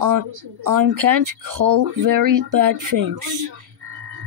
I, I can't call very bad things.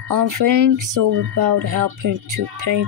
I'm thinking so about helping to paint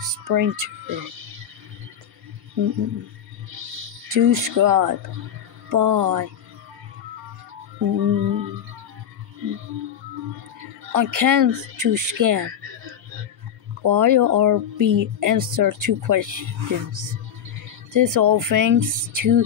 Sprinter. Do subscribe. Bye. Mm. I can't to scan. Why are we answer two questions? This all things to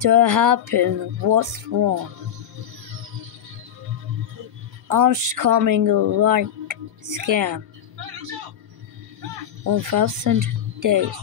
to happen. What's wrong? I'm coming like scam. One thousand days.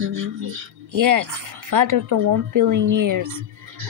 Mm, yes, fatter than one billion years.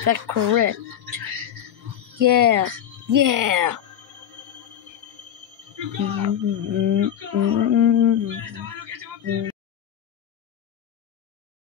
That's correct. Yeah, yeah. Mm, mm, mm, mm, mm.